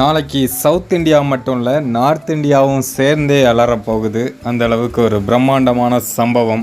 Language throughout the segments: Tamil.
நாளைக்கு சவுத் இந்தியா மட்டும் இல்லை நார்த் இந்தியாவும் சேர்ந்தே அலறப்போகுது அந்த அளவுக்கு ஒரு பிரம்மாண்டமான சம்பவம்.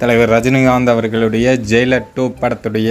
தலைவர் ரஜினிகாந்த் அவர்களுடைய ஜெயிலர் டூ படத்துடைய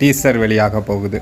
டீசர் வெளியாக போகுது.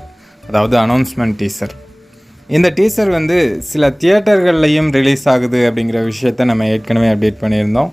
அதாவது அனௌன்ஸ்மெண்ட் டீசர் இந்த டீசர் வந்து சில தியேட்டர்கள்லையும் ரிலீஸ் ஆகுது அப்படிங்கிற விஷயத்தை நம்ம ஏற்கனவே அப்டேட் பண்ணியிருந்தோம்.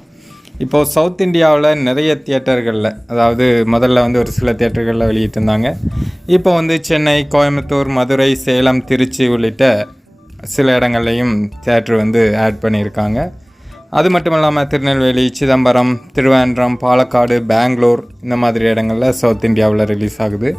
இப்போது சவுத் இந்தியாவில் நிறைய தியேட்டர்களில் அதாவது முதல்ல வந்து ஒரு சில தியேட்டர்களில் வெளியிட்டிருந்தாங்க. இப்போ வந்து சென்னை கோயம்புத்தூர் மதுரை சேலம் திருச்சி உள்ளிட்ட சில இடங்கள்லையும் தேட்ரு வந்து ஆட் பண்ணியிருக்காங்க. அது மட்டும் இல்லாமல் திருநெல்வேலி சிதம்பரம் திருவேண்டரம் பாலக்காடு பெங்களூர் இந்த மாதிரி இடங்களில் சவுத் இந்தியாவில் ரிலீஸ் ஆகுது.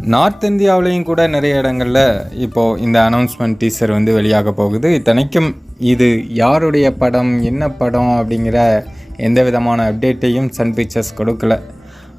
நார்த் இந்தியாவிலையும் கூட நிறைய இடங்களில் இப்போது இந்த அனௌன்ஸ்மெண்ட் டீசர் வந்து வெளியாக போகுது. இத்தனைக்கும் இது யாருடைய படம் என்ன படம் அப்படிங்கிற எந்த விதமான அப்டேட்டையும் சன் பிக்சர்ஸ் கொடுக்கல.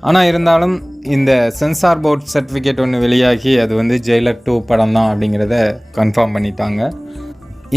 ஆனால் இருந்தாலும் இந்த சென்சார் போர்ட் சர்டிஃபிகேட் ஒன்று வெளியாகி அது வந்து ஜெயிலர் டூ படம் தான் அப்படிங்கிறத கன்ஃபார்ம் பண்ணிட்டாங்க.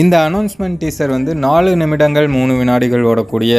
இந்த அனௌன்ஸ்மெண்ட் டீசர் வந்து நாலு நிமிடங்கள் மூணு வினாடிகள் ஓடக்கூடிய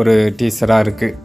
ஒரு டீசராக இருக்குது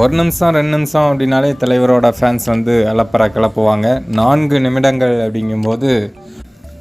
ஒரு நிமிஷம் ரெண்டு நிமிஷம் அப்படின்னாலே தலைவரோட ஃபேன்ஸ் வந்து அலப்பற கிளப்புவாங்க. நான்கு நிமிடங்கள் அப்படிங்கும்போது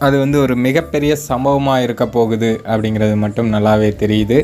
அது வந்து ஒரு மிகப்பெரிய சம்பவமாக இருக்க போகுது அப்படிங்கிறது மட்டும் நல்லாவே தெரியுது.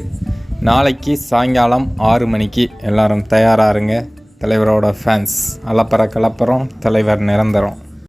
நாளைக்கு சாயங்காலம் ஆறு மணிக்கு எல்லாரும் தயாராக இருங்க. தலைவரோட ஃபேன்ஸ் அலப்பற கலப்பரம் தலைவர் நிரந்தரம்.